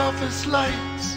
office lights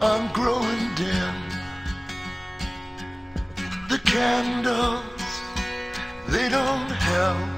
are growing dim. The candles, they don't help.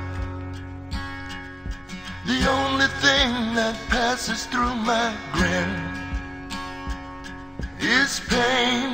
The only thing that passes through my grin is pain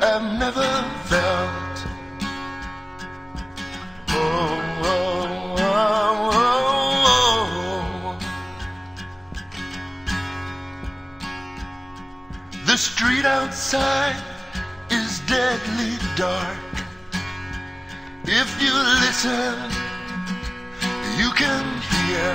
I've never felt. Street outside is deadly dark. If you listen, you can hear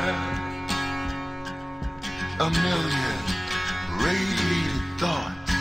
a million radiated thoughts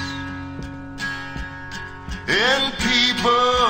and people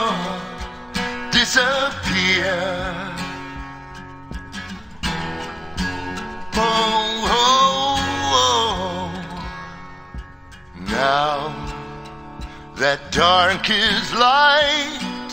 disappear. Oh, that dark is light.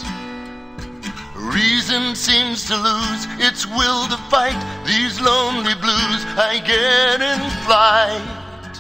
Reason seems to lose its will to fight these lonely blues I get in flight.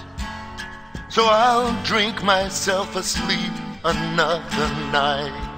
So I'll drink myself asleep another night.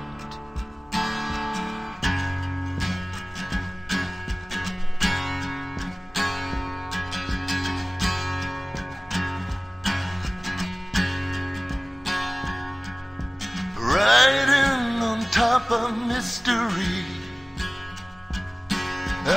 Riding on top of mystery,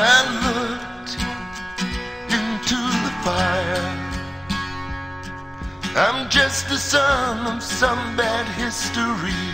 I looked into the fire. I'm just the son of some bad history.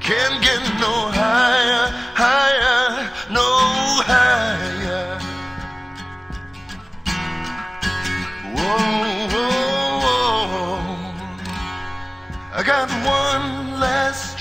Can't get no higher, higher, no higher. Whoa, whoa, whoa. I got one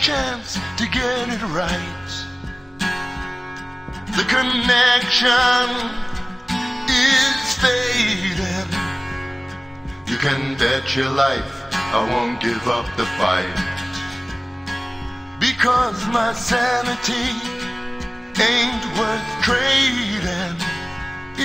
chance to get it right. The connection is fading. You can bet your life I won't give up the fight. Because my sanity ain't worth trading.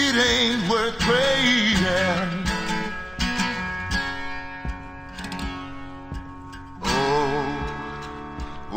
It ain't worth trading.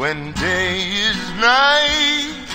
When day is night,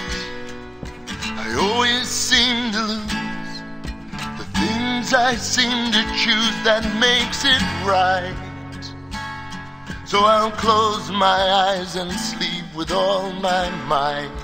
I always seem to lose the things I seem to choose that makes it right. So I'll close my eyes and sleep with all my might.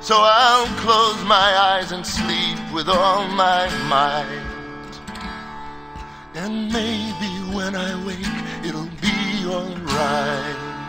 So I'll close my eyes and sleep with all my might. And maybe when I wake, it'll be alright.